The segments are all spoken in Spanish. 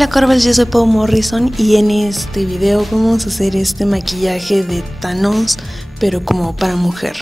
Hola Corvals, yo soy Pau Morrison y en este video vamos a hacer este maquillaje de Thanos, pero como para mujer.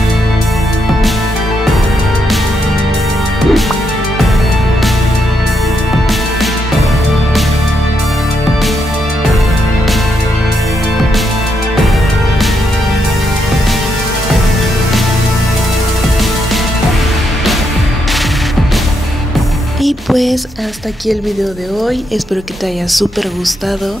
Y pues hasta aquí el video de hoy, espero que te haya súper gustado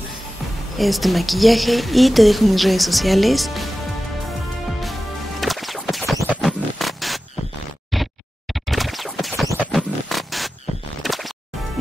este maquillaje y te dejo mis redes sociales.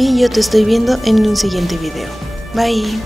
Y yo te estoy viendo en un siguiente video. Bye.